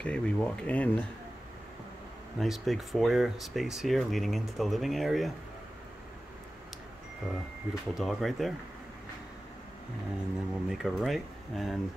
Okay, we walk in. Nice big foyer space here leading into the living area. A beautiful dog right there. And then we'll make a right and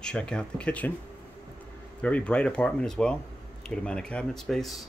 check out the kitchen. Very bright apartment as well. Good amount of cabinet space.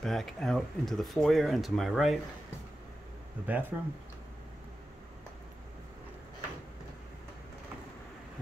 Back out into the foyer and to my right, the bathroom.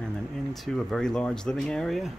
And then into a very large living area,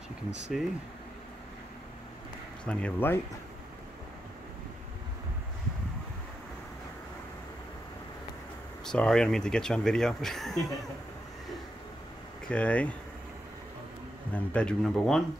as you can see. Plenty of light. Sorry, I don't mean to get you on video. okay. And then bedroom number one.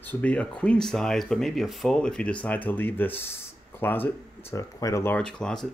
This would be a queen size, but maybe a full if you decide to leave this closet. It's a quite a large closet.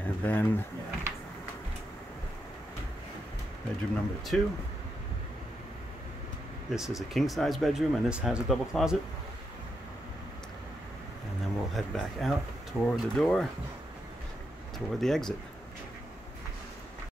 And then bedroom number two. This is a king size bedroom and this has a double closet. And then we'll head back out toward the door, toward the exit.